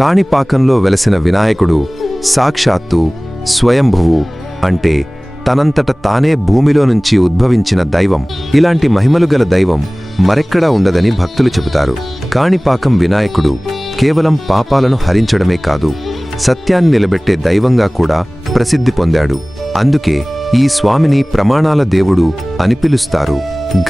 కాణిపాకంలో వెలసిన వినాయకుడు సాక్షాత్తు స్వయంభువు అంటే తనంతట తానే భూమిలో నుంచి ఉద్భవించిన దైవం. ఇలాంటి మహిమలు గల దైవం మరెక్కడా ఉండదని భక్తులు చెబుతారు. కాణిపాకం వినాయకుడు కేవలం పాపాలను హరించడమే కాదు సత్యాన్ని నిలబెట్టే దైవంగా కూడా ప్రసిద్ధి పొందాడు. అందుకే ఈ స్వామిని ప్రమాణాల దేవుడు అని పిలుస్తారు.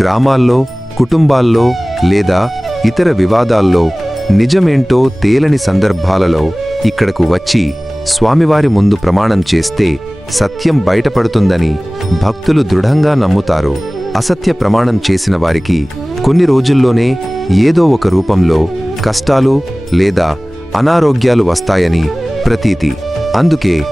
గ్రామాల్లో కుటుంబాల్లో లేదా ఇతర వివాదాల్లో నిజమేంటో తేలని సందర్భాలలో ఇక్కడకు వచ్చి స్వామివారి ముందు ప్రమాణం చేస్తే సత్యం బయటపడుతుందని భక్తులు దృఢంగా నమ్ముతారు. అసత్య ప్రమాణం చేసిన వారికి కొన్ని రోజుల్లోనే ఏదో ఒక రూపంలో కష్టాలు లేదా అనారోగ్యాలు వస్తాయని ప్రతీతి. అందుకే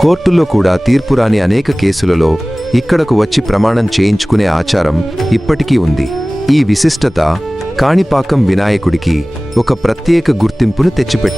కోర్టుల్లో కూడా తీర్పురాని అనేక కేసులలో ఇక్కడకు వచ్చి ప్రమాణం చేయించుకునే ఆచారం ఇప్పటికీ ఉంది. ఈ విశిష్టత కాణిపాకం వినాయకుడికి ఒక ప్రత్యేక గుర్తింపును తెచ్చిపెట్టింది